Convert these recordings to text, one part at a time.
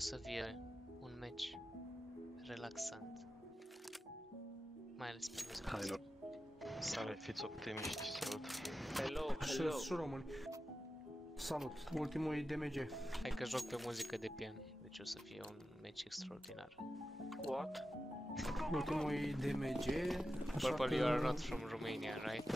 să fie un meci relaxant. Mai ales pe muzică. Hai, lor. Sare, fiți optimiști, salut. Hello, Și hello. și români. Salut, ultimul e DMG. Hai că joc pe muzică de pian, deci o să fie un meci extraordinar. What? Ultimul e DMG, așa Purple, că... you are not from Romania, right?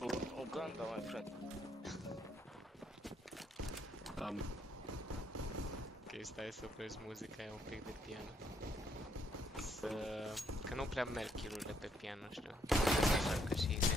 U- Uganda, my friend. Am. Ok, stai să opresc muzica, e un pic de pian. Să... Că nu prea merg kill pe pian, nu știu. Așa că și idee.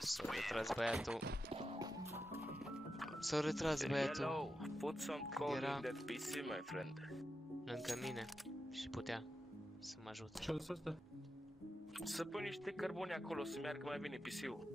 S-a retras băiatul. S-a retras băiatul Hello, put some code Era- in that PC, my friend. lângă mine și putea să mă ajute. Ce ăsta asta? Să pun niște cărbuni acolo să meargă mai bine PC-ul.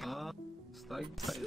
A, stai, stai.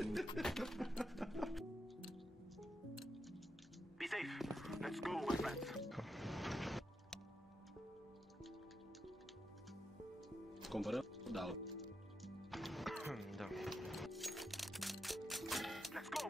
Be safe. Let's go, my friends. Comparăm? Da. da. Let's go.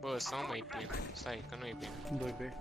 Bă, să nu mai plin. Stai, că nu e bine. 2B.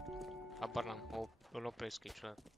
Habar n-am, o, îl opresc niciodată.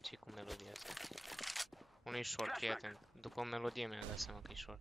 ce cu melodia asta? Unul e short, fii atent. După o melodie mi-am dat seama că e short.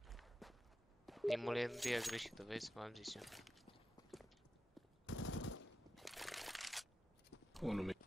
E melodia greșită, vezi? V-am zis eu. Unul mic.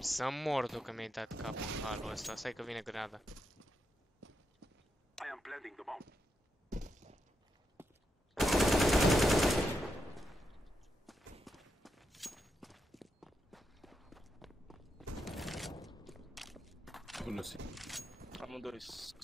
Să mor tu că mi-ai dat capul în halul ăsta. Stai că vine grenada.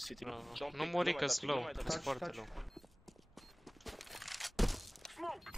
City. Nu, Jump nu pick, muri mai că da pick, slow. nu mai da Sunt pick. foarte taci. low. Smoke.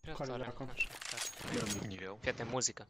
Prea Care tare. dracu? Așa, tare. Eu. Fii atent, muzică.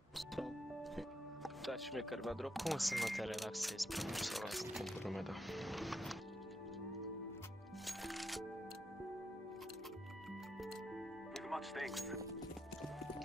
Da, și mie carva drop. Cum să nu te relaxezi pe muzica asta? Compura mea, da.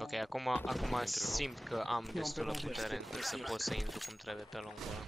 Ok, acum, acum simt că am pe destulă lung, putere știu, încât să știu. pot să intru cum trebuie pe lungul ăla.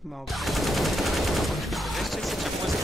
No. Vezi ce zice muzică?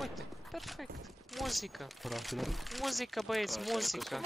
Uite, perfect. Muzică. Fratelor. Muzică, băieți, Așa, muzică.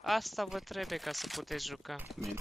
Asta vă trebuie ca să puteți juca. Min.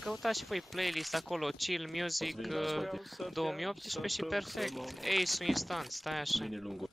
Căutați și voi playlist acolo, chill music vin la uh, spate. Vreau să beau, 2018 și să beau, perfect. să mă- Ace-ul instant, stai așa. Bine lungul.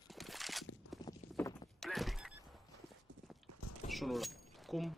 Și unul la... Cum?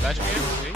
Dagi mie, Ace?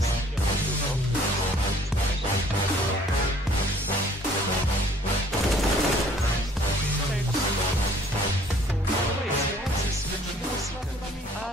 Băieți, erați să vezi muzică.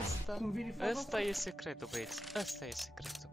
Asta Cum vine faza Ăsta e secretul, băieți. Ăsta e secretul.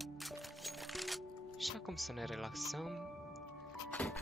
Și acum să ne relaxăm.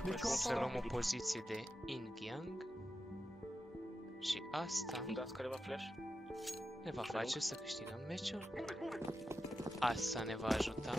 Deci Să luăm o poziție de yin-yang. Și asta Îmi dați careva flash? ne va face să câștigăm meciul. Asta ne va ajuta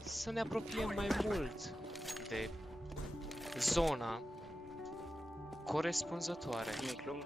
să ne apropiem mai mult de zona corespunzătoare Mic lung.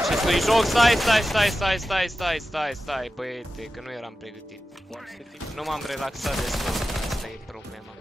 acestui joc. Stai, stai, stai, stai, stai, stai, stai, stai, băiete, că nu eram pregătit. One city. Nu m-am relaxat destul, asta e problema.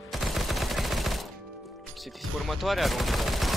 City. Următoarea rundă îmi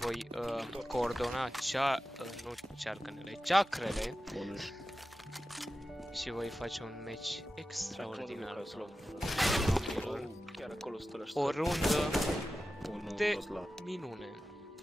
voi uh, coordona cea, uh, nu cearcănele, ceacrele Unul și... și voi face un match extraordinar. Acolo slow. domnilor. Chiar acolo stă la O rundă Unul De- dos la... minune.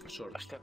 Short. Aștept.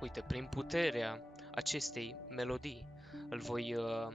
Uite, prin puterea acestei melodii îl voi uh,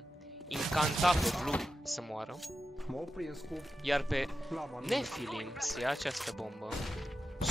incanta pe Blue să moară, M-au prins cu iar pe lava. nu? Nephilim să ia această bombă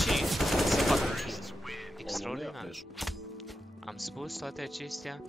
și să facă un kill. Unul ia Extraordinar. flash. Am spus toate acestea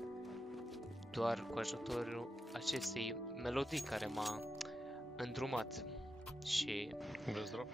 doar cu ajutorul acestei melodii care m-a îndrumat și Vezi drop?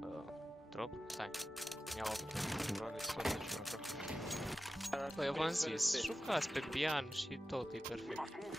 uh, Drop? Stai. Iau apă. Vale, sunt aici acolo. Bă, eu v-am zis, jucați pe pian și tot e perfect. Must move.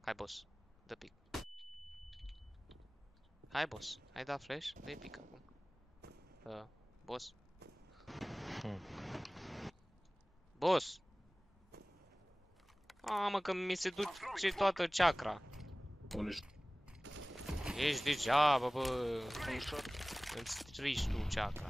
Hai, boss. Dă pic. Hai, boss. Hai da flash? dă pic acum. Uh, boss. Hmm. Boss! A, mă, că mi se duce toată chakra. Unul e Ești degeaba, bă. Îmi strici tu chakra.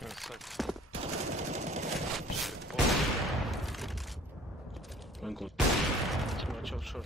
Exact. încă unul. Ce mai ce ușor.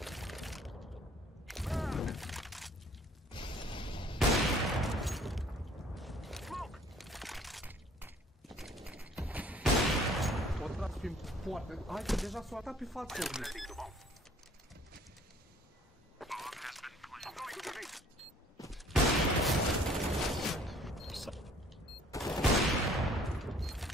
O tras prin poartă. Hai că deja s-o atat pe față. Planting the bomb. Sa.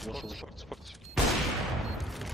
Sport, Ușor, ușor. sport, sport.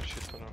Și tu nu.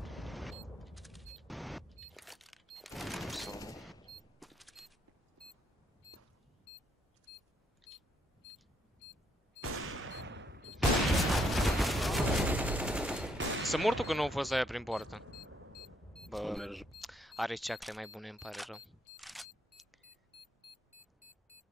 Sau nu. Să mor tu că nu au fost aia prin poartă. Nu Bă, merge. are chakre mai bune, îmi pare rău.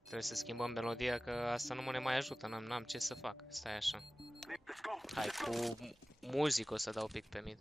Trebuie să schimbăm melodia, că asta nu mă ne mai ajută, n-am, n-am ce să fac. Stai așa. Let's go. Hai, cu mu- muzică o să dau pic pe mid.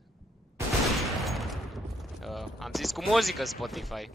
Uh, am zis cu muzică Spotify.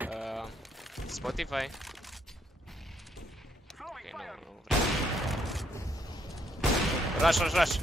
Uh, Spotify. Throwing Ok, nu, fire. nu vreau. Rush, rush, rush!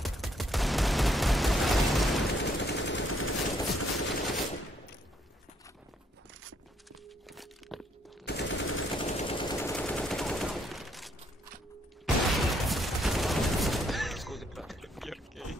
Scuze, frate. E ok.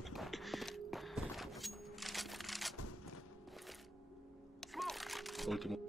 Ultimul.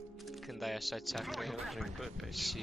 Când ai așa chakra eu Prin B pe aici. și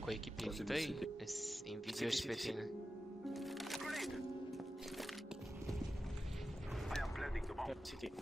cu echipii Posibil tăi, City. îs invidioși pe tine. Grenade. I am planting the bomb. City.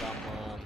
L-am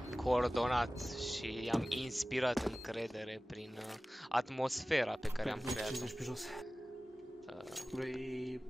uh, coordonat și i-am inspirat încredere prin uh, atmosfera pe care am creat-o. 50 pe jos. Uh, Vrei...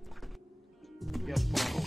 Ia spune acum.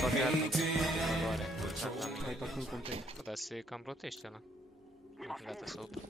toate armele de valoare. Exact la mine. Hai pe acum contain. Bă, dar se cam rotește ăla. Gata să opri.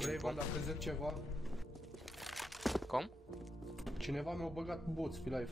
Vrei, Van, dacă zic ceva? Com? Cineva mi-a băgat boots pe live.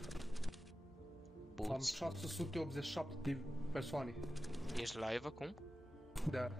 Am Boots. 687 de persoane. Ești live acum? Da.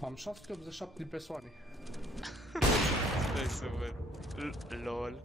Am 687 de persoane. Stai să văd. L- LOL.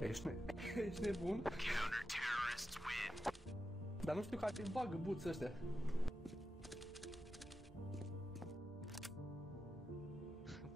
Ești, ne ești nebun? Dar nu știu care te bagă boots ăștia.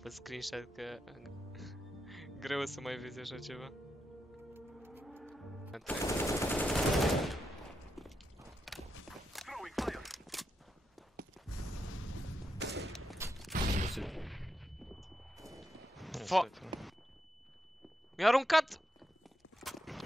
Pe screenshot că greu să mai vezi așa ceva. Întreb. Nu, Fo- stai tu. Mi-a aruncat!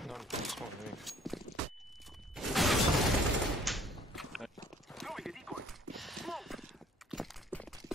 Da, nu pot să spun nimic. Throwing a decoy.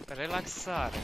Relaxare.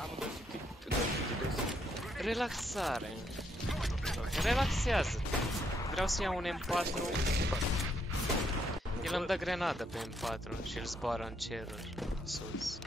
Am doi city. Doi city, doi city. Relaxare. Relaxează. Vreau să iau un M4. El îmi dă grenadă pe M4 și îl zboară în ceruri sus.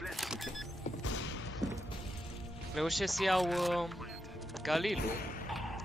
Reușesc să iau uh, Galilu.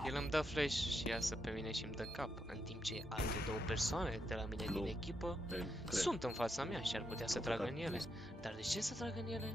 El îmi dă flash și iasă pe mine și îmi dă cap. În timp ce alte două persoane de la mine din Nu. echipă Pe- cred. sunt în fața mea și ar putea să Au tragă băgat în ele. boost. Dar de ce să tragă în ele?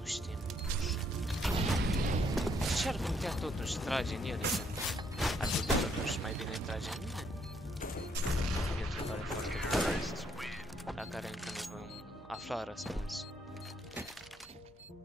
Nu știm. Ce ar putea totuși trage în ele? Ar putea totuși mai bine trage în mine? E o întrebare foarte bună, la care încă nu vom afla răspuns.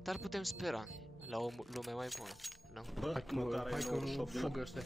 Dar putem spera la o lume mai bună, nu? Bă, Hai că, măcar ai hai că nu 98 de fugă ăștia.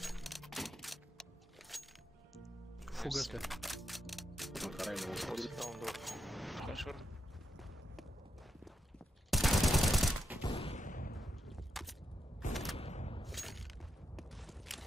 Fugă ăștia. Măcar ai 98 Pot de să dau un două. Ușor.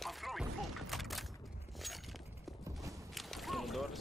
I'm throwing smoke.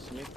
Smith.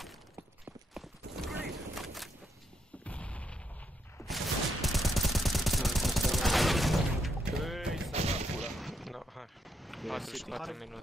Ei, săracul ăla. No, hai.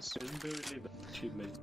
44 minus. SB liber. Și mergi.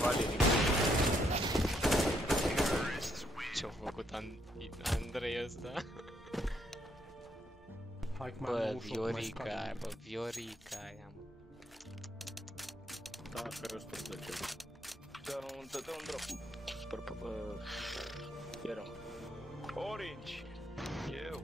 Valerii. Ce-a făcut An Andrei ăsta? Hai că mai Bă, am ușor, mai Viorica scade. aia, bă, Viorica aia, mă. Da, pe 110. Dă un, dă, dă un drop. Super, uh, era. Orange. Eu.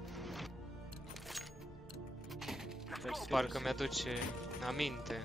Mersi, Parcă mersi. mi-aduce aminte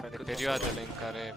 Hai de cât perioadele în care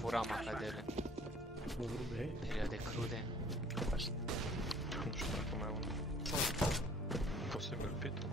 furam acadele. Burde. Perioade crude. Nu știu dacă mai e unul. Posibil pitul.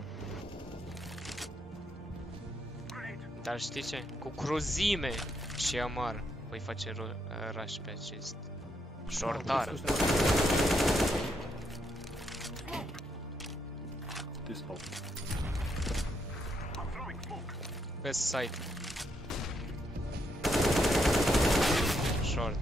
Dar știi ce? Cu cruzime și amar voi face ro- rush pe acest shortar. Disco. I'm throwing smoke. Pe site. Short.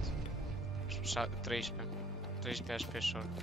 Șa- 13. 13 HP short. Ia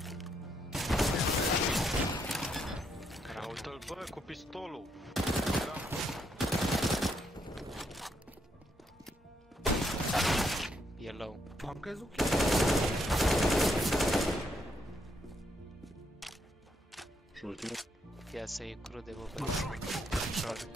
Cram. uite-l, bă, cu pistolul. E low. Am crezut că Și ultimul. Ia să e crude, bă, bă. Short.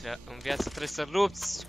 Tre- În viață trebuie să lupți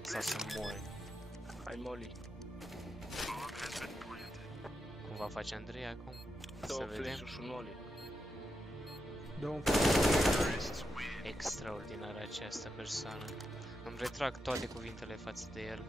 sau să mori. Hai Molly. Cum va face Andrei acum? Două Să vedem. flash-uri și un Molly. dă un Extraordinară această persoană. Îmi retrag toate cuvintele față de el.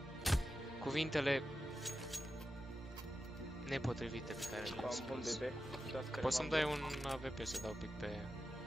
Cuvintele nepotrivite pe care le-am Am bun spus. bebe. Dați care Poți să-mi v-am dai dat. un AVP să dau pic pe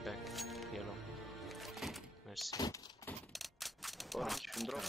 back, yellow. Mersi. Orange, un drop.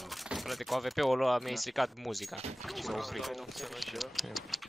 Frate, cu AVP-ul ăla mi-ai stricat muzica. S-a Da, oprit. da, nu înțeleg și eu.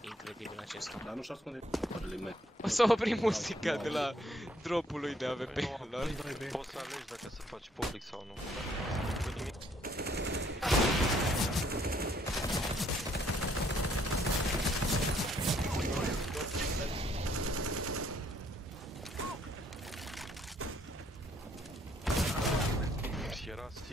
Incredibil acest om. Dar nu-și ascunde parele mele. O să opri muzica de la dropul lui de AVP. Păi nu, lol. Poți să alegi dacă să faci public sau nu.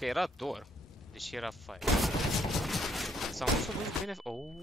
Încă era dor. Deși era fire. Sau nu s-a văzut bine... Oh.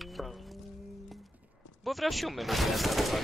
Bă, vreau și eu melodia asta să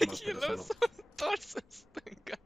El s-a întors în stânga.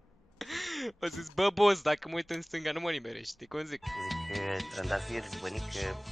O zis, bă, boss, dacă mă uit în stânga, nu mă nimerești, știi cum zic? Zic, trandafir, bănică,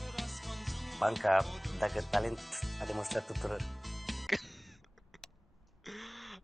banca, dacă talent a demonstrat tuturor.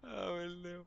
Aoleu.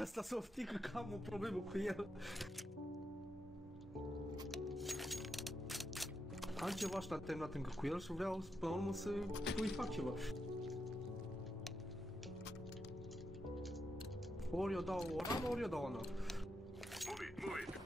Asta să oftică că am o problemă cu el. Am ceva și l-am terminat încă cu el și vreau până la urmă să îi fac ceva. Ori eu dau o ramă, ori eu dau una. Move it, move it.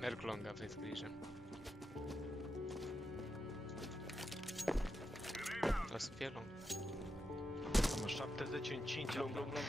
Merg lung, aveți grijă. O să fie lung. Am 70 în 5 Lung, lung, lung.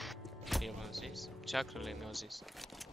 Eu v-am zis. Ceacrele mi-au zis.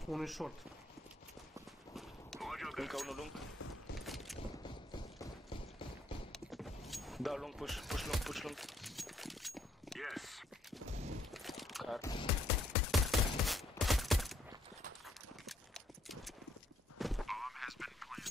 Unul e short. Încă unul lung. Da, lung, push, push lung, push lung. Yes. Car.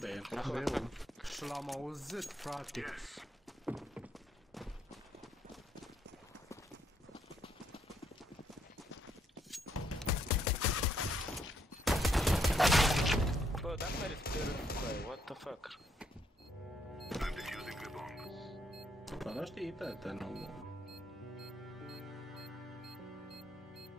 De Greu. Și l-am auzit, frate. Yes. Știi, te, te, nu.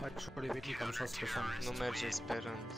Hai că și-o revenit, am șase persoane. Nu mergeți pe rând.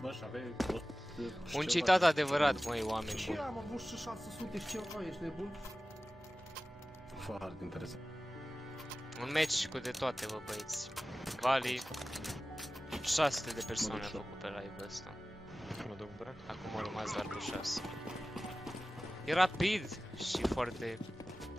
Bă, și aveai... o- Un ceva citat de- adevărat, măi, oameni Și buni. am avut și 600 și ceva, ești nebun? Foarte interesant. Un match cu de toate, bă, băieți. Vali, 600 de persoane Mă au duc făcut pe live ăsta. Mă duc bre. Acum au rămas doar cu 6. E rapid și foarte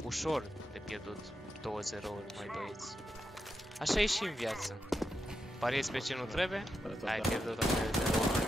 ușor de pierdut 2-0 uri, mai băieți. Așa e și în viață. Pariezi pe ce nu trebuie, ai pierdut o de 0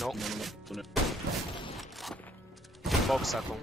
Nu, nu, pune. box acum.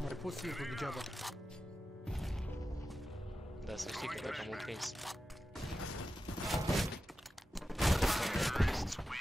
Mai pus simplu degeaba. Da, să știi că dacă m-am prins.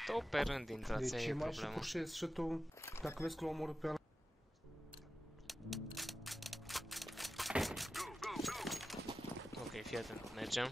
Tot pe rând intrați, Deci aia e e mai și problema. pușezi și tu, dacă vezi că l omorât pe ăla. Ok, fii atent, mergem.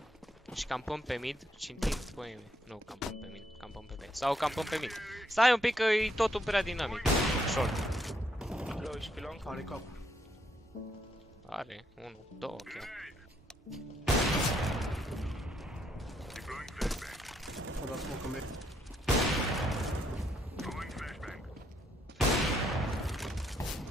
Și campăm pe mid, cintind poeme. Nu, campăm pe mid, campăm pe B. Sau campăm pe mid. Stai un pic că e totul prea dinamic. Short. Low HP long. Are cap. Are, 1, 2, ok. Deploying flashbang. O da smoke în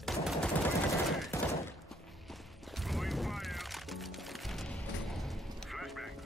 Top of mid left side. Throwing fire. Flashbang.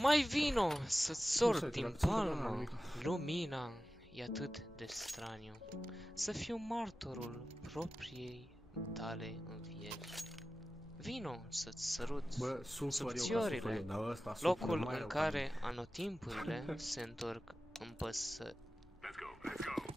Mai vino să-ți Nu sor se din trag, țin de la palmă. nimic. Lumina e atât de straniu. Să fiu martorul propriei tale învieri. Vino să-ți sărut Bă, sufăr eu ca Subțiorile. sufăr eu, dar ăsta sufără locul mai în rău care anotimpurile se întorc în păsă... Let's go. Let's go.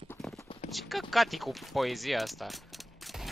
Ce căcati cu poezia asta?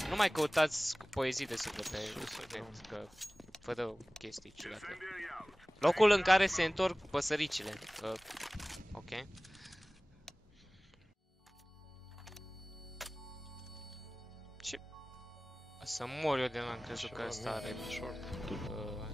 Nu mai căutați poezii de suflet pe Sus, net, da. că vă dă chestii ciudate. Incendiary out. Locul în care se întorc păsăricile. Uh, ok. Ce? Să mor eu de n-am crezut că ăsta are Short. uh,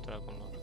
Dragon Lord.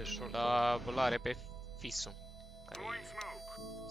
E short. Dar îl are pe Fisu. Care Throwing e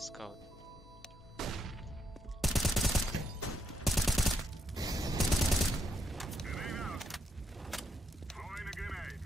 smoke. scout. Grenade out. Throwing a grenade.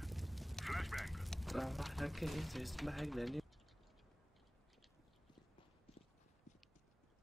Flashbang. Trabaja que es magna.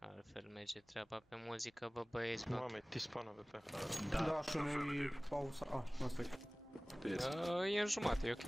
Altfel merge treaba pe muzică, bă băieți, bă. Mame, ti spana pe pe. Da, Da, și unul e pauza. Ah, asta e. tu ești. Uh, e în jumate, e ok.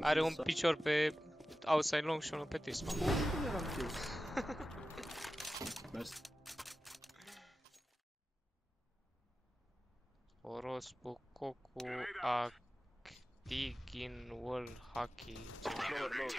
Are un picior pe outside long și unul pe Tisma. Cum eram kills? Mers. Orospu, Cocu, Actigin, Wall, Hockey, ceva. Lower, lower.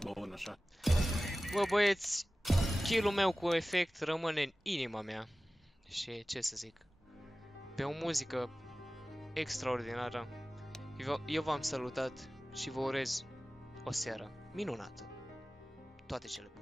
Bun, așa. Bă băieți, kill-ul meu cu efect rămâne în inima mea. Și ce să zic, pe o muzică extraordinară, eu v- eu v-am salutat și vă urez o seară minunată. Toate cele bune.